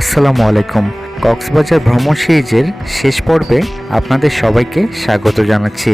আসসালামু আলাইকুম। কক্সবাজার ভ্রমণ সিরিজের শেষ পর্বে আপনাদের সবাইকে স্বাগত জানাচ্ছি।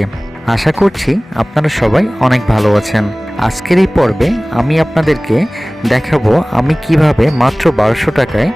আশা করছি আপনারা সবাই অনেক ভালো আছেন। আজকের এই পর্বে আমি আপনাদেরকে দেখাবো আমি কীভাবে মাত্র বারোশো টাকায়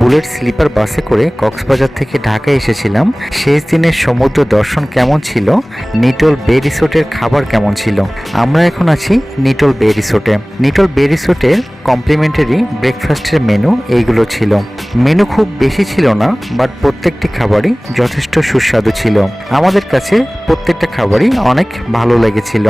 বুলেট স্লিপার বাসে করে কক্সবাজার থেকে ঢাকা এসেছিলাম। শেষ দিনের সমুদ্র দর্শন কেমন ছিল? নিটল বে রিসোর্টের খাবার কেমন ছিল? আমরা এখন আছি নিটল বে রিসোর্টে। নিটল বে রিসোর্টের কমপ্লিমেন্টারি ব্রেকফাস্টের মেনু এইগুলো ছিল। মেনু খুব বেশি ছিল না, বাট প্রত্যেকটি খাবারই যথেষ্ট সুস্বাদু ছিল। আমাদের কাছে প্রত্যেকটা খাবারই অনেক ভালো লেগেছিল।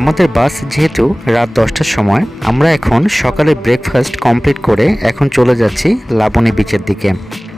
আমাদের বাস যেহেতু রাত দশটার সময়, আমরা এখন সকালে ব্রেকফাস্ট কমপ্লিট করে এখন চলে যাচ্ছি লাবণী বিচের দিকে।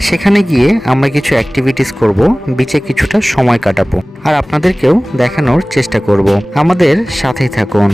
সেখানে গিয়ে আমরা কিছু অ্যাক্টিভিটিস করব বিচে কিছুটা সময় কাটাবো, আর আপনাদেরকেও দেখানোর চেষ্টা করব। আমাদের সাথেই থাকুন।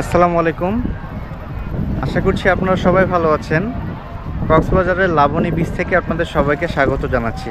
আসসালামু আলাইকুম। আশা করছি আপনারা সবাই ভালো আছেন। কক্সবাজারের লাবণী বিচ থেকে আপনাদের সবাইকে স্বাগত জানাচ্ছি।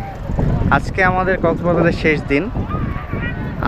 আজকে আমাদের কক্সবাজারের শেষ দিন।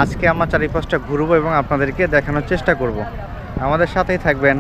আজকে আমরা চারিপাশটা ঘুরবো এবং আপনাদেরকে দেখানোর চেষ্টা করব। আমাদের সাথেই থাকবেন।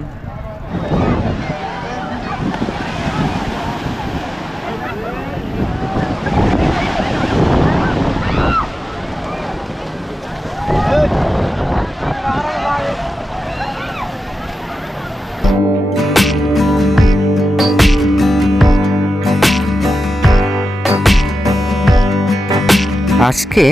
আজকে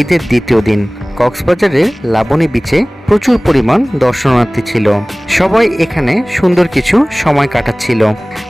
ঈদের দ্বিতীয় দিন। কক্সবাজারের লাবণী বিচে প্রচুর পরিমাণ দর্শনার্থী ছিল। সবাই এখানে সুন্দর কিছু সময় কাটাচ্ছিল।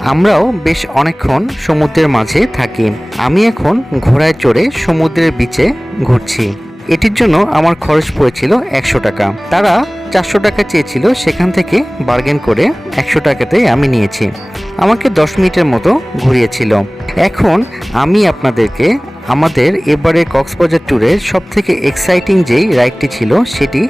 আমরাও বেশ অনেকক্ষণ সমুদ্রের মাঝে থাকি। আমি এখন ঘোড়ায় চড়ে সমুদ্রের বিচে ঘুরছি। এটির জন্য আমার খরচ পড়েছিল একশো টাকা। তারা চারশো টাকা চেয়েছিল, সেখান থেকে বার্গেন করে একশো টাকাতে আমি নিয়েছি। আমাকে দশ মিনিটের মতো ঘুরিয়েছিল। এখন আমি আপনাদেরকে আমাদের এবারে কক্সবাজার ট্যুরের সব থেকে এক্সাইটিং যেই রাইডটি ছিল, সেটি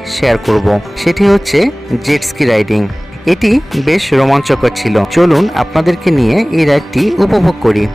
শেয়ার করব। সেটি হচ্ছে জেটস্কি রাইডিং এটি বেশ রোমাঞ্চকর ছিল। চলুন আপনাদেরকে নিয়ে এই রাইডটি উপভোগ করি।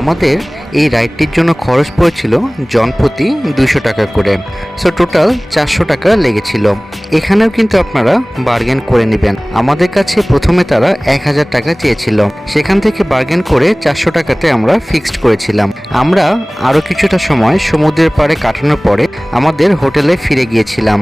আমাদের এই রাইডটির জন্য খরচ পড়েছিল জনপ্রতি দুশো টাকা করে। সো টোটাল চারশো টাকা লেগেছিল। এখানেও কিন্তু আপনারা বার্গেন করে নেবেন। আমাদের কাছে প্রথমে তারা এক হাজার টাকা চেয়েছিল। সেখান থেকে বার্গেন করে চারশো টাকাতে আমরা ফিক্সড করেছিলাম। আমরা আরও কিছুটা সময় সমুদ্রের পাড়ে কাটানোর পরে আমাদের হোটেলে ফিরে গিয়েছিলাম।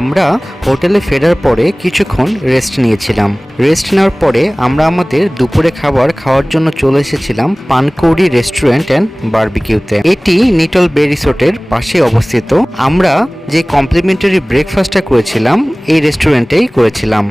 আমরা হোটেলে ফেরার পরে কিছুক্ষণ রেস্ট নিয়েছিলাম। রেস্ট নেওয়ার পরে আমরা আমাদের দুপুরে খাবার খাওয়ার জন্য চলে এসেছিলাম পানকৌড়ি রেস্টুরেন্ট অ্যান্ড বার্বিকিউতে এটি নিটল বে রিসোর্টের পাশে অবস্থিত। আমরা যে কমপ্লিমেন্টারি ব্রেকফাস্টটা করেছিলাম, এই রেস্টুরেন্টেই করেছিলাম।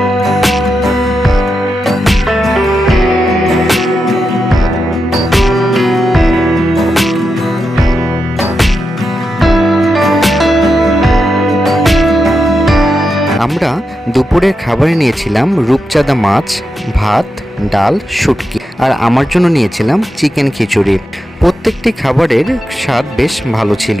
দুপুরের খাবারে নিয়েছিলাম রূপচাঁদা মাছ, ভাত, ডাল, শুটকি। আর আমার জন্য নিয়েছিলাম চিকেন খিচুড়ি। প্রত্যেকটি খাবারের স্বাদ বেশ ভালো ছিল।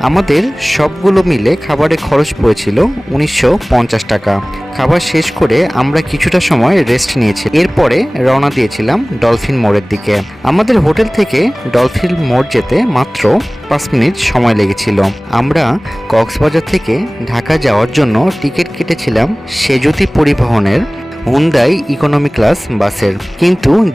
আমাদের সবগুলো মিলে খাবারে খরচ পড়েছিল উনিশশো পঞ্চাশ টাকা। খাবার শেষ করে আমরা কিছুটা সময় রেস্ট নিয়েছি। এরপরে রওনা দিয়েছিলাম ডলফিন মোড়ের দিকে। আমাদের হোটেল থেকে ডলফিন মোড় যেতে মাত্র পাঁচ মিনিট সময় লেগেছিল। আমরা কক্সবাজার থেকে ঢাকা যাওয়ার জন্য টিকিট কেটেছিলাম সেজুতি পরিবহনের হুন্দাই ইকোনমি ক্লাস বাসের। কিন্তু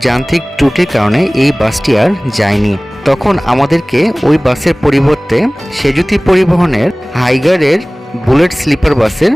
যান্ত্রিক ত্রুটির কারণে এই বাসটি আর যায়নি। তখন আমাদেরকে ওই বাসের পরিবর্তে সেজুতি পরিবহনের হাইগারের বুলেট স্লিপার বাসের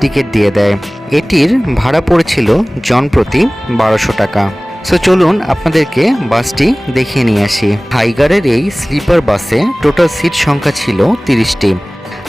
টিকিট দিয়ে দেয়। এটির ভাড়া পড়েছিল জনপ্রতি বারোশো টাকা। সো চলুন আপনাদেরকে বাসটি দেখিয়ে নিয়ে আসি। হাইগারের এই স্লিপার বাসে টোটাল সিট সংখ্যা ছিল তিরিশটি।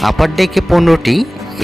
আপার ডেকে পনেরোটি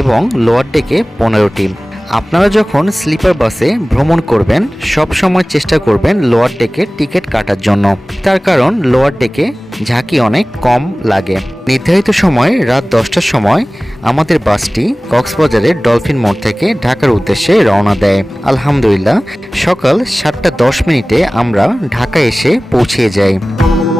এবং লোয়ার ডেকে পনেরোটি। আপনারা যখন স্লিপার বাসে ভ্রমণ করবেন, সব সময় চেষ্টা করবেন লোয়ার ডেকে টিকিট কাটার জন্য। তার কারণ, লোয়ার ডেকে ঝাঁকি অনেক কম লাগে। নির্ধারিত সময়, রাত দশটার সময় আমাদের বাসটি কক্সবাজারের ডলফিন মোড় থেকে ঢাকার উদ্দেশ্যে রওনা দেয়। আলহামদুলিল্লাহ, সকাল সাতটা দশ মিনিটে আমরা ঢাকা এসে পৌঁছে যাই।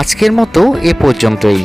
আজকের মতো এ পর্যন্তই।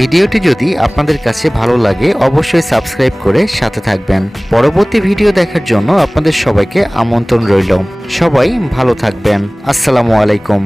ভিডিওটি যদি আপনাদের কাছে ভালো লাগে, অবশ্যই সাবস্ক্রাইব করে সাথে থাকবেন। পরবর্তী ভিডিও দেখার জন্য আপনাদের সবাইকে আমন্ত্রণ রইল। সবাই ভালো থাকবেন। আসসালামু আলাইকুম।